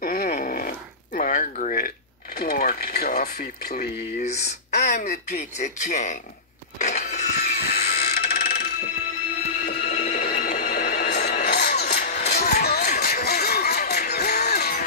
Mmm, Margaret, more coffee, please. I'm the Pizza King.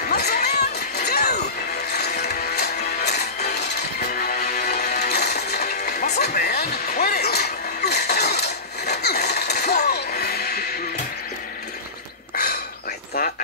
Muscle Man, dude! Muscle Man, quit it!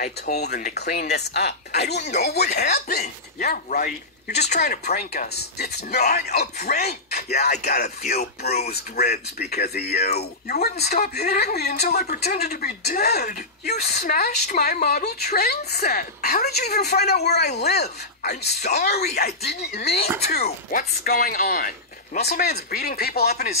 I told them to clean this up. I don't know what happened. Yeah, right. You're just trying to prank us. It's not a prank. Yeah, I got a few bruised ribs because of you. You wouldn't stop hitting me until I pretended to be dead. You smashed my model train set. How did you even find out where I live? I'm sorry. I didn't mean to. What's going on? Muscle Man's beating people up in his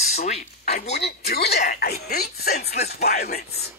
sleep. I wouldn't do that. I hate senseless violence.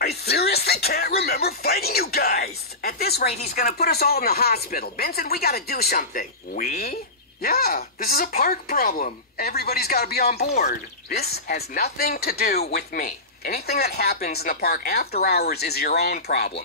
I seriously can't remember fighting you guys. At this rate, he's gonna put us all in the hospital. Benson, we gotta do something. We? Yeah, this is a park problem. Everybody's got to be on board. This has nothing to do with me. Anything that happens in the park after hours is your own problem.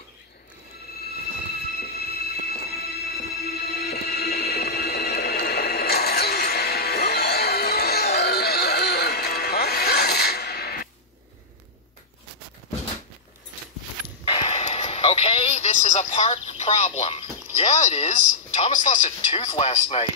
Okay, this is a park problem. Yeah, it is. Thomas lost a tooth last night.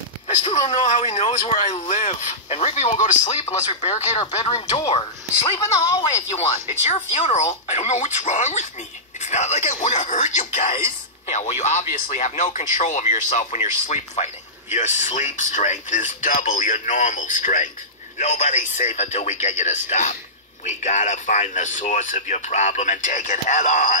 I still don't know how he knows where I live. And Rigby won't go to sleep unless we barricade our bedroom door. Sleep in the hallway if you want. It's your funeral. I don't know what's wrong with me. It's not like I want to hurt you guys. Yeah, well, you obviously have no control of yourself when you're sleep fighting. Your sleep strength is double your normal strength. Nobody's safe until we get you to stop. We gotta find the source of your problem and take it head on.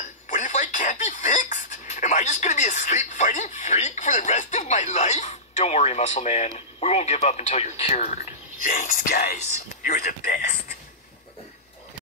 for the rest of my life? Don't worry, Muscle Man. We won't give up until you're cured. Thanks, guys. You're the best.